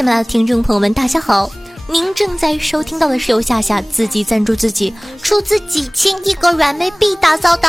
亲爱的听众朋友们，大家好！您正在收听到的是由夏夏自己赞助自己，出资几千亿个软妹币打造的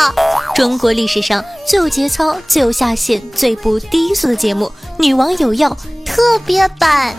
中国历史上最有节操、最有下限、最不低俗的节目《女王有药》特别版。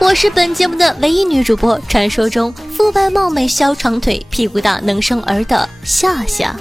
我是本节目的唯一女主播，传说中肤白貌美、小长腿、屁股大、能生儿的夏夏。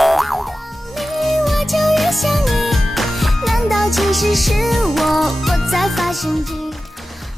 其实是我，我在发神经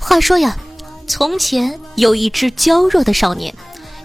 话说呀，从前有一只娇弱的少年，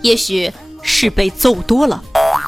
也许是被揍多了，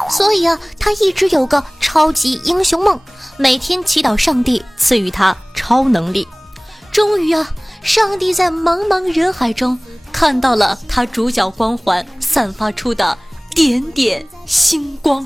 所以啊，他一直有个超级英雄梦，每天祈祷上帝赐予他超能力。终于啊。上帝在茫茫人海中看到了他主角光环散发出的点点星光。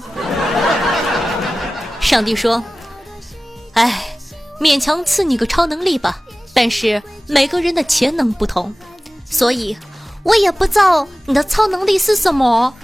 上帝说：“哎，勉强赐你个超能力吧，但是每个人的潜能不同，所以我也不知道你的超能力是什么。”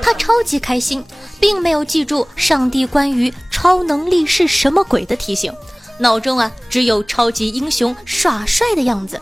他超级开心，并没有记住上帝关于超能力是什么鬼的提醒。脑中啊，只有超级英雄耍帅的样子。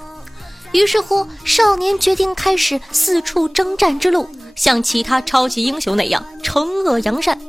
于是乎，少年决定开始四处征战之路，像其他超级英雄那样惩恶扬善。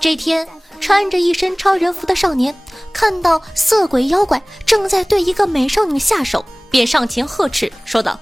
这天，穿着一身超人服的少年看到色鬼妖怪正在对一个美少女下手，便上前呵斥说道：“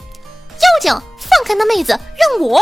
妖精，放开那妹子，让我！”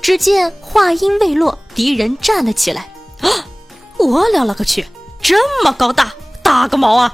只见话音未落，敌人站了起来。啊！我了了个去，这么高大！打个毛啊！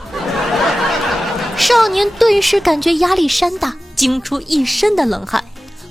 少年顿时感觉压力山大，惊出一身的冷汗。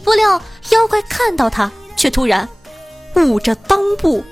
不料妖怪看到他，却突然捂着裆部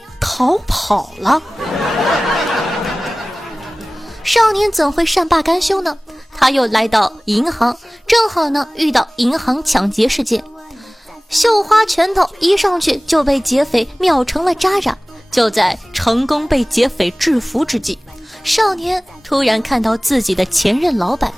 逃跑了。少年怎会善罢甘休呢？他又来到银行，正好呢遇到银行抢劫事件。绣花拳头一上去就被劫匪秒成了渣渣。就在成功被劫匪制服之际。少年突然看到自己的前任老板，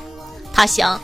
他想：“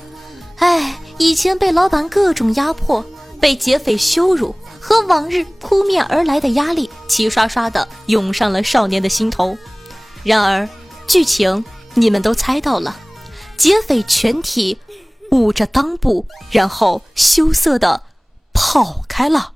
哎，以前被老板各种压迫，被劫匪羞辱，和往日扑面而来的压力齐刷刷的涌上了少年的心头。”然而，剧情你们都猜到了，劫匪全体捂着裆部，然后羞涩的跑开了。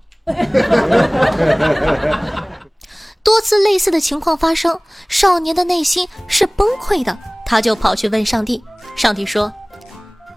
多次类似的情况发生，少年的内心是崩溃的。他就跑去问上帝。上帝说：“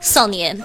少年，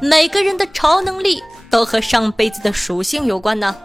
每个人的超能力都和上辈子的属性有关呢。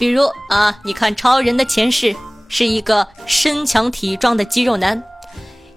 比如啊，你看超人的前世是一个身强体壮的肌肉男，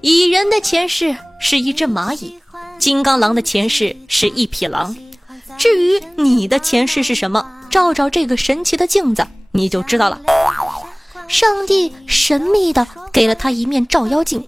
蚁人的前世是一只蚂蚁，金刚狼的前世是一匹狼。至于你的前世是什么，照照这个神奇的镜子，你就知道了。”上帝神秘的给了他一面照妖镜，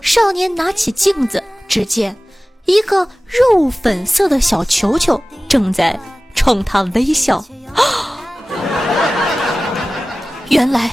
少年拿起镜子，只见一个肉粉色的小球球正在冲他微笑。原来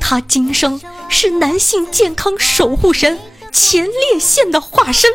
他今生是男性健康守护神前列腺的化身。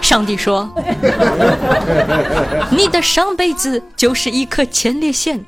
上帝说：“你的上辈子就是一颗前列腺。”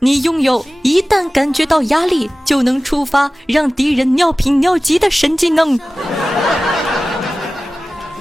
你拥有一旦感觉到压力就能触发让敌人尿频尿急的神技能。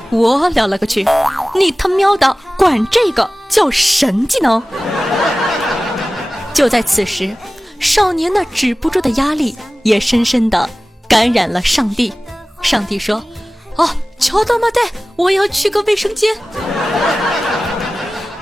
我了了个去！你他喵的管这个叫神技能？就在此时，少年那止不住的压力也深深的感染了上帝。上帝说：“啊，乔他妈的，我要去个卫生间。”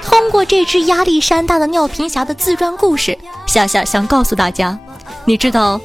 通过这只压力山大的尿频侠的自传故事，夏夏想告诉大家：你知道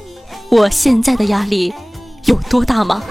我现在的压力有多大吗？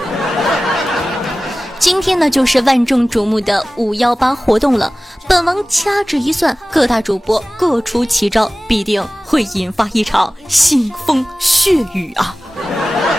今天呢，就是万众瞩目的五幺八活动了。本王掐指一算，各大主播各出奇招，必定会引发一场腥风血雨啊！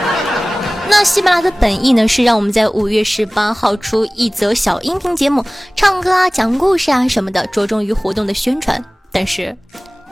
那喜马拉的本意呢，是让我们在五月十八号出一则小音频节目，唱歌啊、讲故事啊什么的，着重于活动的宣传。但是，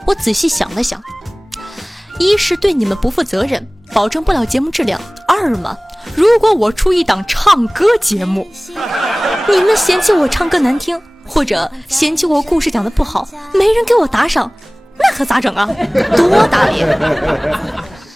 我仔细想了想，一是对你们不负责任，保证不了节目质量；二嘛，如果我出一档唱歌节目，你们嫌弃我唱歌难听，或者嫌弃我故事讲的不好，没人给我打赏，那可咋整啊？多打脸！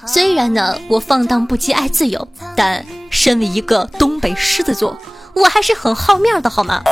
虽然呢，我放荡不羁爱自由，但身为一个东北狮子座，我还是很好面的，好吗？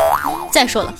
再说了，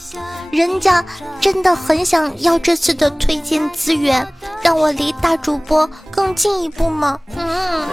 人家真的很想要这次的推荐资源，让我离大主播更近一步吗？嗯。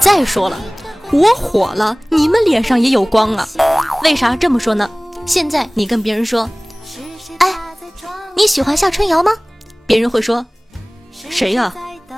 再说了，我火了，你们脸上也有光啊。为啥这么说呢？现在你跟别人说，哎，你喜欢夏春瑶吗？别人会说，谁呀？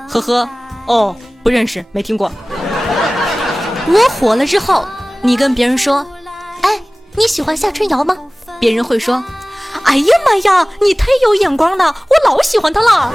呵呵，哦，不认识，没听过。我火了之后，你跟别人说，哎，你喜欢夏春瑶吗？别人会说，哎呀妈呀，你太有眼光了，我老喜欢她了。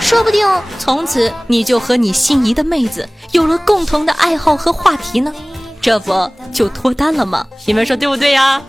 说不定从此你就和你心仪的妹子有了共同的爱好和话题呢，这不就脱单了吗？你们说对不对呀？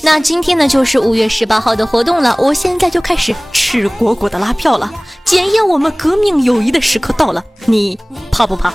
那今天呢，就是五月十八号的活动了。我现在就开始赤果果的拉票了，检验我们革命友谊的时刻到了。你怕不怕？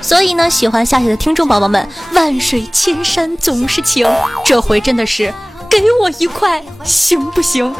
所以呢，喜欢夏夏的听众宝宝们，万水千山总是情，这回真的是给我一块行不行？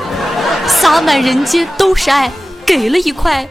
洒满人间都是爱，给了一块，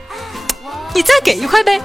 你再给一块呗。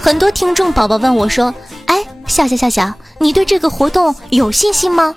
很多听众宝宝问我说：“哎，夏夏夏夏。”你对这个活动有信心吗？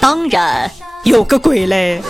当然有个鬼嘞！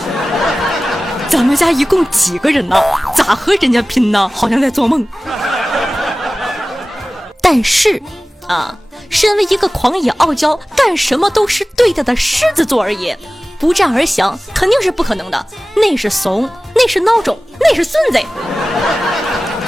咱们家一共几个人呢？咋和人家拼呢？好像在做梦。但是啊，身为一个狂野傲娇、干什么都是对的的狮子座而已，不战而降肯定是不可能的。那是怂，那是孬种，那是孙子。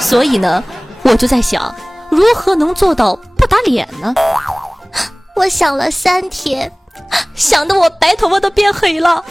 所以呢，我就在想，如何能做到不打脸呢？我想了三天，想的我白头发都变黑了。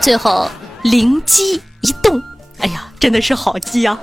最后灵机一动，哎呀，真的是好机呀！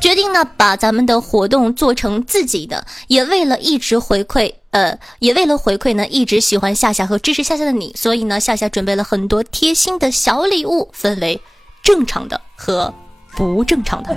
决定呢，把咱们的活动做成自己的，也为了一直回馈，呃，也为了回馈呢，一直喜欢夏夏和支持夏夏的你，所以呢，夏夏准备了很多贴心的小礼物，分为正常的和。不正常的，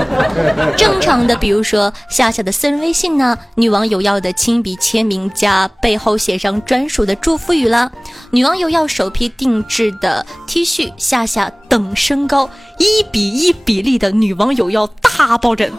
正常的，比如说夏夏的私人微信呢，女网友要的亲笔签名加背后写上专属的祝福语啦，女网友要首批定制的 T 恤，夏夏等身高一比一比例的女网友要大抱枕，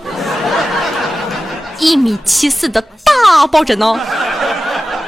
一米七四的大抱枕哦，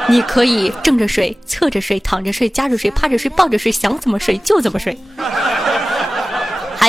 你可以正着睡、侧着睡、躺着睡、夹着睡、趴着睡、抱着睡，想怎么睡就怎么睡。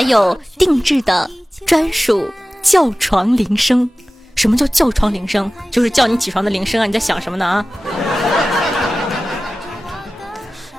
还有定制的专属叫床铃声，什么叫叫床铃声？就是叫你起床的铃声啊！你在想什么呢啊？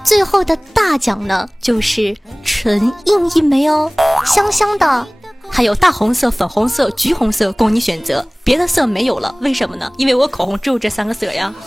最后的大奖呢，就是唇印一枚哦，香香的，还有大红色、粉红色、橘红色供你选择，别的色没有了，为什么呢？因为我口红只有这三个色呀。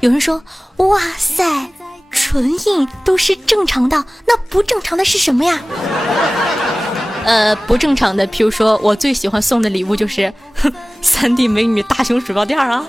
有人说，哇塞！唇印都是正常的，那不正常的是什么呀？呃，不正常的，譬如说我最喜欢送的礼物就是 三 D 美女大熊鼠标垫啊，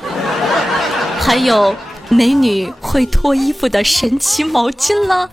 还有美女会脱衣服的神奇毛巾啦，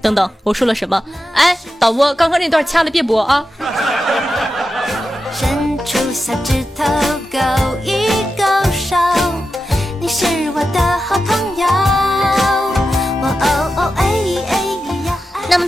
等等，我说了什么？哎，导播，刚刚那段掐了别播啊。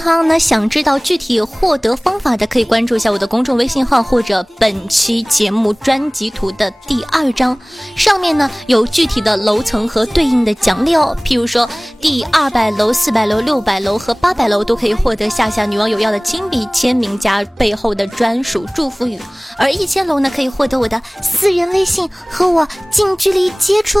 那么同样呢，想知道具体获得方法的，可以关注一下我的公众微信号或者本期节目专辑图的第二章，上面呢有具体的楼层和对应的奖励哦。譬如说，第二百楼、四百楼、六百楼和八百楼都可以获得夏夏女网友要的亲笔签名加背后的专属祝福语，而一千楼呢可以获得我的私人微信和我近距离接触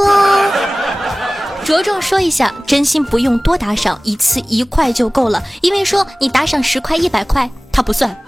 哦。着重说一下，真心不用多打赏，一次一块就够了。因为说说你打赏十块、一百块，他不算。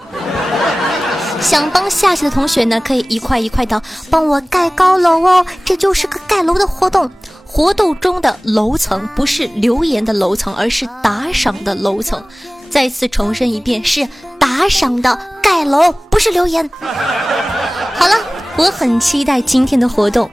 想帮夏夏的同学呢，可以一块一块的帮我盖高楼哦。这就是个盖楼的活动，活动中的楼层不是留言的楼层，而是打赏的楼层。再次重申一遍，是打赏的盖楼，不是留言。好了，我很期待今天的活动。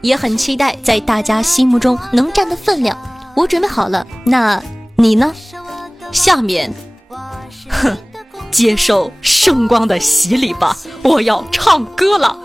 也很期待在大家心目中能占的分量，我准备好了，那你呢？下面，哼，接受圣光的洗礼吧！我要唱歌了。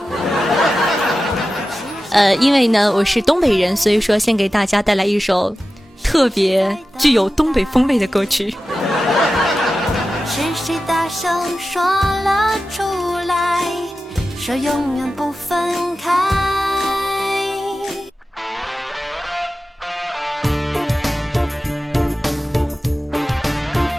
呃，因为呢我是东北人，所以说先给大家带来一首特别具有东北风味的歌曲。是谁大声说了出来，说永远不分开？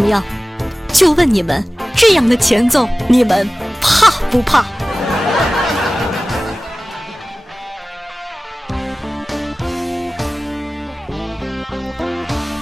怎么样？就问你们，这样的前奏，你们怕不怕？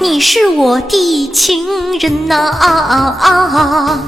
你是我的情人呐啊啊啊！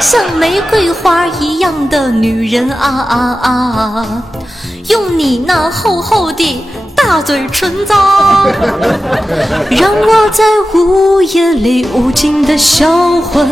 像玫瑰花一样的女人啊啊啊！用你那厚厚的大嘴唇子，让我在午夜里无尽的销魂。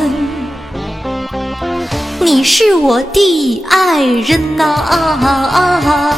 你是我的爱人呐啊啊啊！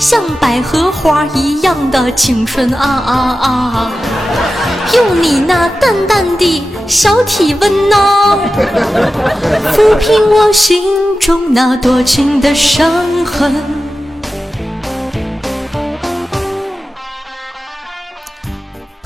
像百合花一样的青春啊啊啊！用你那淡淡的小体温呐，抚平我心中那多情的伤痕。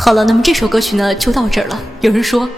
好了，那么这首歌曲呢就到这儿了。有人说，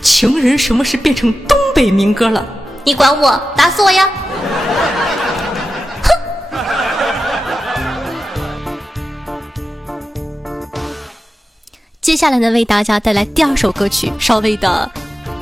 情人什么时变成东北民歌了？你管我，打死我呀！接下来呢，为大家带来第二首歌曲，稍微的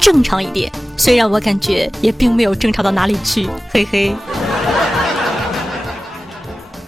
正常一点。虽然我感觉也并没有正常到哪里去，嘿嘿。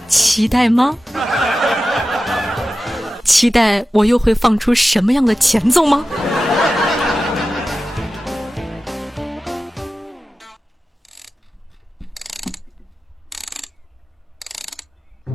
期待吗？期待我又会放出什么样的前奏吗？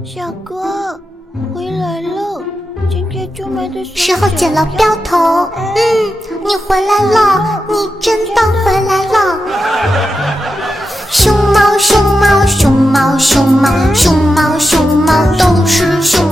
小哥，回来了。时候剪了标头，嗯，你回来了，你真的回来了。熊猫，熊猫，熊猫，熊猫，熊猫，熊猫都是熊猫，熊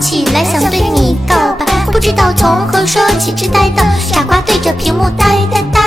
起来，想对你告白，不知道从何说起，痴呆的傻瓜对着屏幕呆呆呆。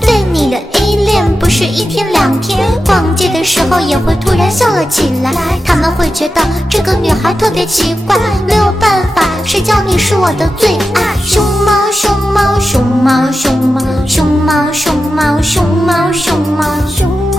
对你的依恋不是一天两天，逛街的时候也会突然笑了起来，他们会觉得这个女孩特别奇怪，没有办法，谁叫你是我的最爱？熊猫熊猫熊猫熊猫熊猫熊猫熊猫熊猫熊猫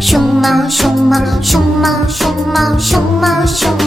熊猫熊猫熊猫熊猫熊猫熊猫，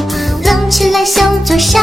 来像座山，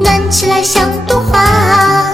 暖起来像朵花，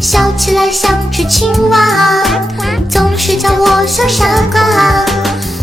笑起来像只青蛙，总是叫我小傻瓜。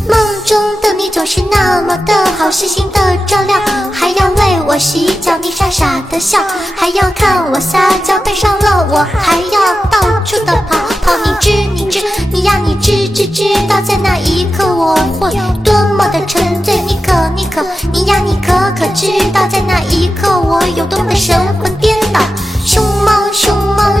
梦中的你总是那么的好，细心的照料，还要我我洗脚，你傻傻的笑，还要看我撒娇，带上了我还要到处的跑跑。你知你知你呀你知知知道，在那一刻我会多么的沉醉。你可你可你呀你可可知道，在那一刻我有多么的神魂颠倒。熊猫熊猫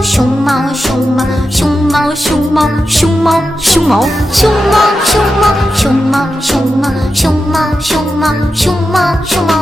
熊猫熊猫熊猫熊猫熊猫熊猫熊猫熊猫熊猫熊猫熊猫熊猫熊猫熊猫。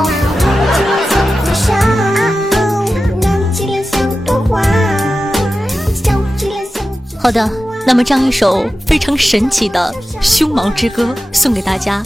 好的，那么这样一首非常神奇的《胸毛之歌》送给大家。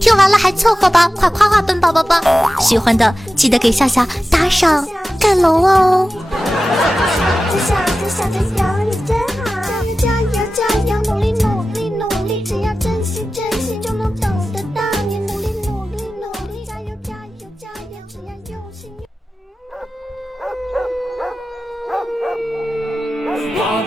听完了还凑合吧，快夸夸本宝宝吧！喜欢的记得给夏夏打赏盖楼哦。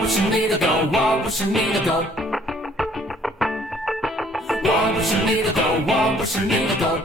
不是你的狗，我不是你的狗。我不是你的狗，我不是你的狗。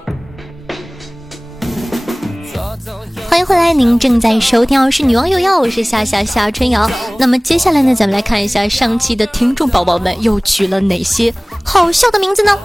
欢迎回来，您正在收听的是《女王有药》，我是夏夏夏春瑶。那么接下来呢，咱们来看一下上期的听众宝宝们又取了哪些好笑的名字呢？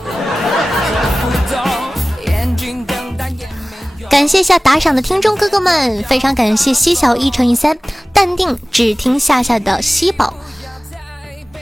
感谢一下打赏的听众哥哥们，非常感谢西小一乘以三，淡定只听夏夏的西宝，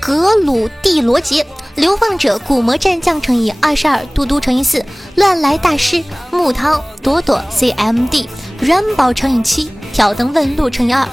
格鲁蒂罗杰，流放者古魔战将乘以二十二，嘟嘟乘以四，乱来大师木汤朵朵 CMD，软宝乘以七，挑灯问路乘以二，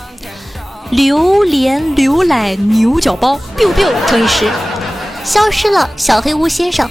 榴莲牛奶牛角包 biu biu 乘以十，消失了小黑屋先生，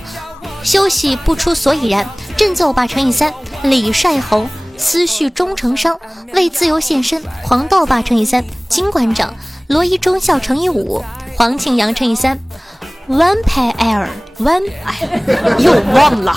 休息不出所以然，振奏吧乘以三，李帅红思绪终成伤为自由献身，黄豆吧乘以三，金馆长罗伊中校乘以五。黄庆阳乘以三，Vampire One，哎，又忘了。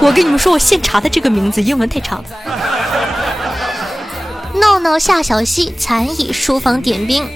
我跟你们说，我现查的这个名字英文太长。闹闹夏小溪残意书房点兵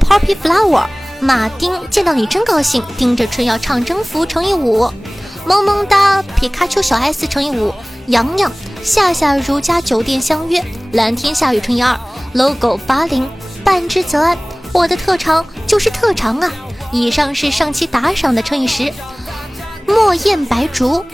，Poppy Flower，马丁见到你真高兴，盯着春瑶唱征服乘以五，萌萌哒皮卡丘小 S 乘以五，洋洋夏夏如家酒店相约，蓝天下雨乘以二，Logo 八零半只则安。我的特长就是特长啊！以上是上期打赏的乘以十。墨燕白竹，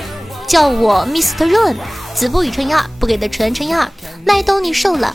叫我 Mr. Run。子不语乘以二，不给的纯乘以二。麦兜你瘦了，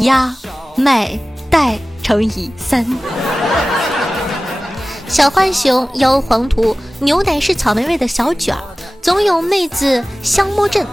鸭麦袋乘以三。小浣熊妖黄图，牛奶是草莓味的小卷儿，总有妹子相摸阵。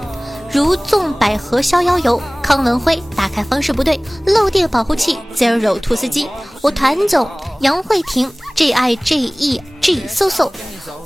如纵百合逍遥游，康文辉打开方式不对，漏电保护器 zero 兔斯基，我团总杨慧婷 J I J E G 嗖嗖，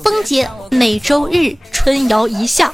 风杰每周日春瑶一下，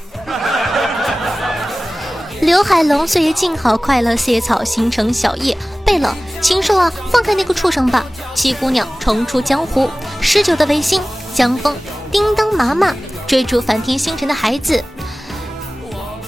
刘海龙岁月静好，快乐四叶草星辰小叶贝勒禽兽啊，放开那个畜生吧！七姑娘重出江湖，十九的维新江峰叮当麻麻追逐梵天星辰的孩子。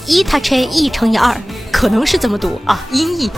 伊塔车一乘以二，可能是这么读啊，音译。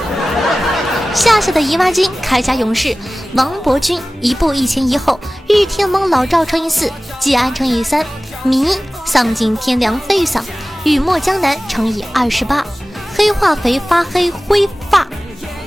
夏夏的姨妈巾，铠甲勇士王伯君，一步一前一后，日天蒙老赵乘以四，季安乘以三，迷丧尽天良飞丧，雨墨江南乘以二十八，黑化肥发黑灰发，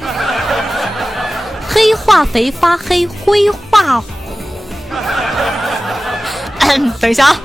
黑化肥发黑灰化。嗯 等一下啊。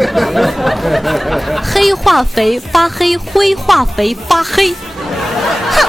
黑化肥发黑，灰化肥发黑。哼！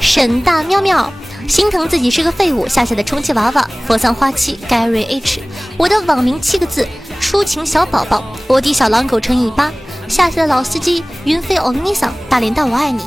沈大喵喵心疼自己是个废物，夏夏的充气娃娃，佛桑花期 Gary H，我的网名七个字，出勤小宝宝，我的小狼狗乘以八，夏夏的老司机云飞欧尼桑，大连蛋我爱你，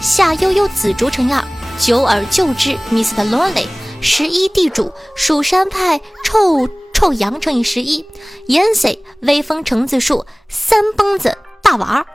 夏悠悠紫竹乘以二，久而救之 Mr Lonely，十一地主蜀山派臭。臭羊乘以十一，颜 C 微风橙子树三蹦子大娃儿，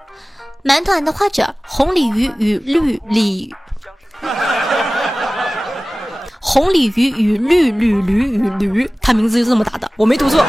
馒头俺的花卷红鲤鱼与绿鲤，红鲤鱼与绿绿驴与驴，他名字就这么打的，我没读错。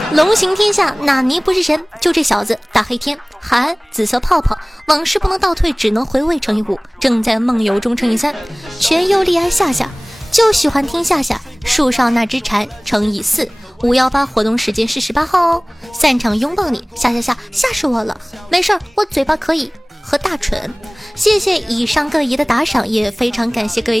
龙行天下，纳尼不是神？就这小子，大黑天寒紫色泡泡，往事不能倒退，只能回味乘以五，正在梦游中乘以三，全优丽爱夏夏。就喜欢听夏夏树上那只蝉乘以四五幺八活动时间是十八号哦，散场拥抱你吓吓吓吓死我了，没事儿，我嘴巴可以和大蠢。谢谢以上各爷的打赏，也非常感谢各位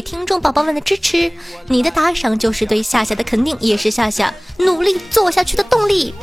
听众宝宝们的支持，你的打赏就是对夏夏的肯定，也是夏夏努力做下去的动力。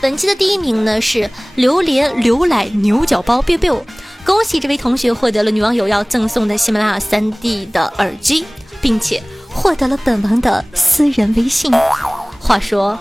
本期的第一名呢是榴莲牛奶牛角包 biu biu，恭喜这位同学获得了女网友要赠送的喜马拉雅三 D 的耳机，并且。获得了本王的私人微信。话说，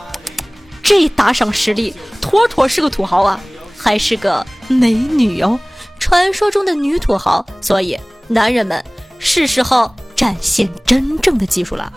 这打赏实力，妥妥是个土豪啊，还是个美女哦，传说中的女土豪。所以，男人们，是时候展现真正的技术了。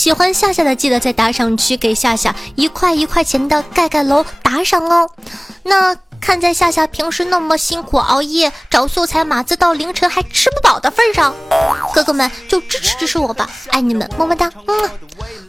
喜欢夏夏的，记得在打赏区给夏夏一块一块钱的盖盖楼打赏哦。那。看在夏夏平时那么辛苦熬夜找素材码字到凌晨还吃不饱的份上，哥哥们就支持支持我吧，爱你们，么么哒。嗯，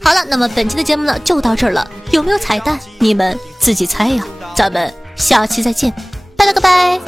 好了，那么本期的节目呢就到这儿了，有没有彩蛋？你们自己猜呀。咱们下期再见，拜了个拜。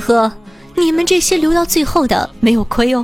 呵呵，你们这些留到最后的没有亏哦。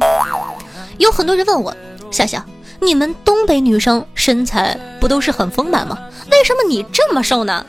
有很多人问我，夏夏，你们东北女生身材不都是很丰满吗？为什么你这么瘦呢？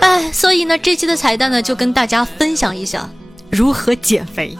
哎，所以呢，这期的彩蛋呢，就跟大家分享一下如何减肥。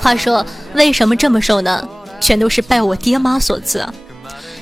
话说，为什么这么瘦呢？全都是拜我爹妈所赐！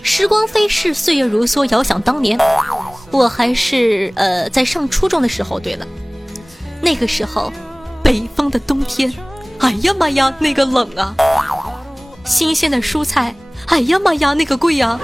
时光飞逝，岁月如梭，遥想当年，我还是呃在上初中的时候。对了，那个时候，北方的冬天，哎呀妈呀，那个冷啊！新鲜的蔬菜，哎呀妈呀，那个贵呀！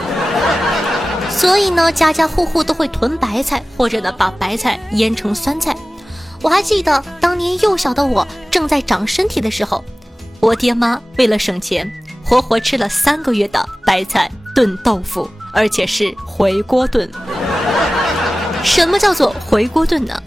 所以呢，家家户户都会囤白菜，或者呢把白菜腌成酸菜。我还记得当年幼小的我正在长身体的时候，我爹妈为了省钱，活活吃了三个月的白菜炖豆腐，而且是回锅炖。什么叫做回锅炖呢？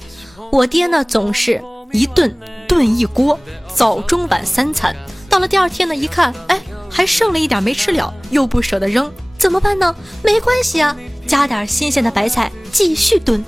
我爹呢总是一炖炖一锅，早中晚三餐。到了第二天呢，一看，哎。还剩了一点没吃了，又不舍得扔，怎么办呢？没关系啊，加点新鲜的白菜继续炖。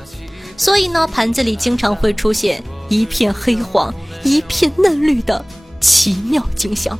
所以呢，盘子里经常会出现一片黑黄、一片嫩绿的奇妙景象。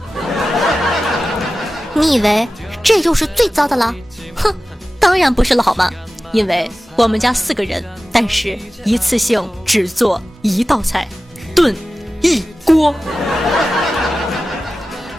你以为这就是最糟的了？哼，当然不是了，好吗？因为我们家四个人，但是一次性只做一道菜，炖一锅，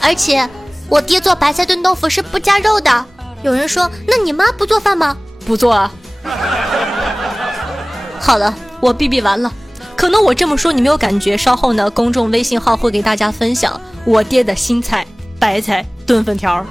而且。我爹做白菜炖豆腐是不加肉的。有人说，那你妈不做饭吗？不做啊。好了，我逼逼完了。可能我这么说你没有感觉，稍后呢，公众微信号会给大家分享我爹的新菜——白菜炖粉条。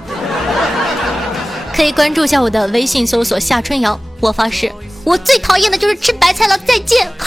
可以关注一下我的微信，搜索夏春瑶。我发誓，我最讨厌的就是吃白菜了，再见，哼。